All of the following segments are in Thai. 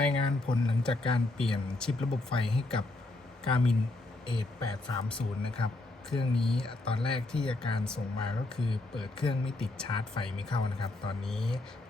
รายงานผลหลังจากการเปลี่ยนชิประบบไฟให้กับ Garmin 830 นะครับ เครื่องนี้ตอนแรกที่อาการส่งมาก็คือเปิดเครื่องไม่ติดชาร์จไฟไม่เข้านะครับ ตอนนี้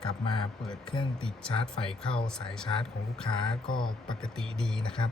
กลับมาเปิดเครื่องติดชาร์จไฟเข้าสายชาร์จของลูกค้าก็ปกติดีนะครับ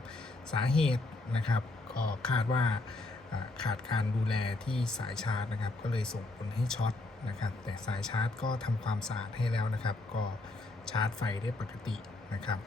สาเหตุนะครับก็คาดว่าอ่าขาดการดูแลที่สายชาร์จนะครับ ก็เลยส่งผลให้ช็อตนะครับ แต่สายชาร์จก็ทำความสะอาดให้แล้วนะครับ ก็ชาร์จไฟได้ปกตินะครับ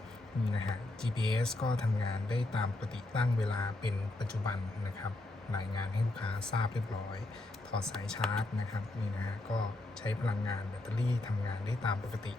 นะฮะ GPS ก็ทำงานได้ตามปกติตั้งเวลาเป็นปัจจุบันนะครับรายงานให้ลูกค้าทราบเรียบร้อย ถอดสายชาร์จนะครับนี่นะฮะก็ใช้พลังงานแบตเตอรี่ทำงานได้ตามปกติ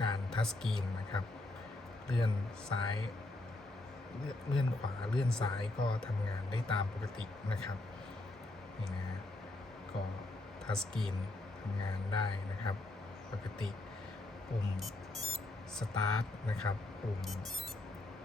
การทัชสกรีนนะครับ เลื่อนซ้ายเลื่อนเลื่อนขวาเลื่อนซ้ายก็ทำงานได้ตามปกตินะครับนี่นะฮะก็ทัชสกรีนทำงานได้นะครับ ปกติปุ่ม สตาร์ทนะครับปุ่ม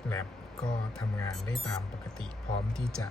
แลบก็ทำงานได้ตามปกติ พร้อมที่จะ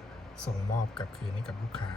ส่งมอบกับคืนให้กับลูกค้า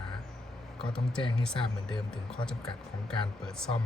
ก็ต้องแจ้งให้ทราบเหมือนเดิมถึงข้อจำกัดของการเปิดซ่อม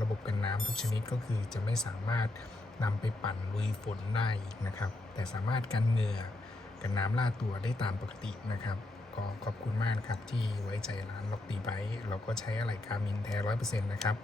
ระบบกันน้ำทุกชนิดก็คือจะไม่สามารถนำไปปั่นลุยฝนได้อีกนะครับ แต่สามารถกันเหงื่อกันน้ำลาดตัวได้ตามปกตินะครับก็ขอบคุณมากครับที่ไว้ใจร้านล็อกดีไบเราก็ใช้อะไรกามินแท้ร้อยเปอร์เซ็นต์นะครับ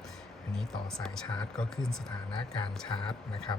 อันนี้ต่อสายชาร์จก็ขึ้นสถานะการชาร์จนะครับ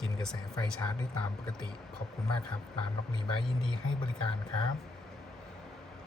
กินกระแสไฟชาร์จได้ตามปกติ ขอบคุณมากครับ ร้านล็อกดีบายยินดีให้บริการครับ